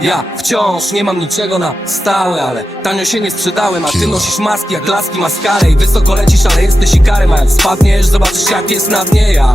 Ja wciąż nie mam niczego na stałe, ale tanio się nie sprzedałem A ty nosisz maski jak laski maskarę I wysoko lecisz, ale jesteś ikarem A jak spadniesz, zobaczysz jak jest na dnie. Ja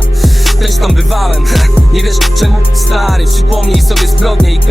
też tam bywałem. Nie wiesz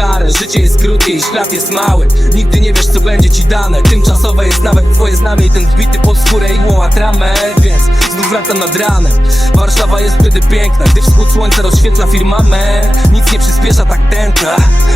karę. Życie jest krótkie i świat jest mały. Nigdy nie wiesz co będzie ci dane. Tymczasowe jest nawet twoje znamie I ten wbity pod skórę igłą atramę Więc znów wracam nad ranem. Warszawa jest wtedy piękna Gdy wschód słońca rozświetla firmament Nic nie przyspiesza tak tętna.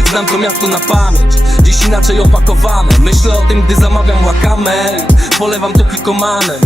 Znam to miasto na pamięć Dziś inaczej opakowane. Myślę o tym gdy zamawiam łakame Polewam to klikomanem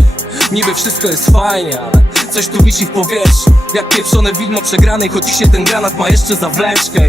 Niby wszystko jest fajnie, ale coś tu wisi w powietrzu. Jak pieprzone widmo przegranej Choć się ten granat ma jeszcze zawleczkę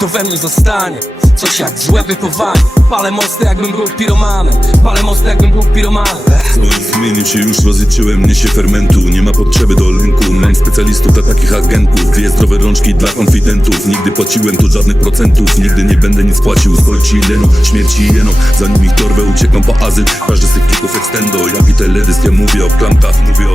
to we mnie zostanie Coś jak złe wychowanie. Palę mosty jakbym był piromanem. Palę mosty jakbym był piromanem. Moim sumieniu się już rozliczyłem, nie się fermentu. Nie ma potrzeby do lęku, mam specjalistów dla takich agentów. Dwie zdrowe rączki dla konfidentów. Nigdy płaciłem tu żadnych procentów. Nigdy nie będę nic płacił z wolci jeno Śmierci jeno, zanim ich torwę uciekam po azyl. Każdy z tych klików extendo Jak i teledysk, ja mówię o klamkach Mówię o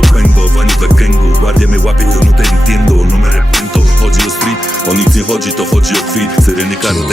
pęgowaniu dla gęgu Guardia me łapie, no entiendo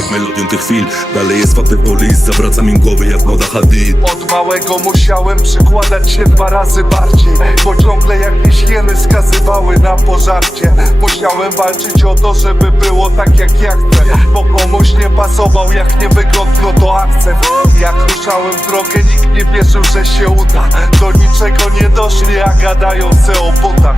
Kartek, melodią tych chwil. Dalej jest fakty polis, zawracam im głowy jak moda hadid. Od małego musiałem przykładać się dwa razy bardziej Bo ciągle jakieś hieny skazywały na pożarcie. Musiałem walczyć o to, żeby było tak jak ja chcę Bo komuś nie pasował, jak nie wygodno to akcent. Jak ruszałem w drogę, nikt nie wierzył, że się uda. Do niczego nie doszli, a gadają se o butach.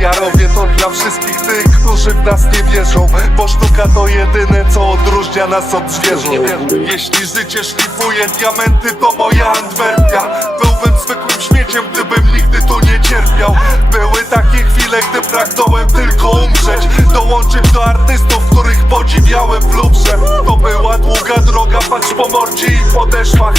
Ja robię to dla wszystkich tych, którzy w nas nie wierzą Bo sztuka to jedyne, co odróżnia nas od zwierząt. Jeśli życie szlifuje diamenty, to moja Antwerpia Byłbym zwykłym śmieciem, gdybym nigdy tu nie cierpiał. Były takie chwile, gdy pragnąłem tylko umrzeć. Dołączyć do artystów, których podziwiałem w lubrze To była długa droga, patrz po mordzie i podeszwach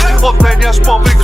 Oceniasz po wyglądzie,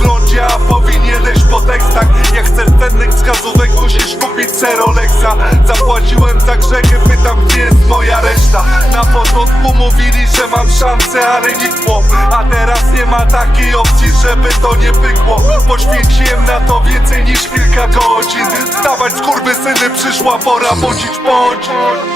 ale nikło A teraz nie ma takiej opcji, żeby to nie pykło. Poświęciłem na to więcej niż kilka godzin. Wstawać syny, przyszła pora budzić bądź.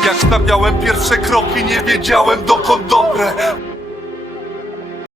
Jak stawiałem pierwsze kroki, nie wiedziałem dokąd dotrę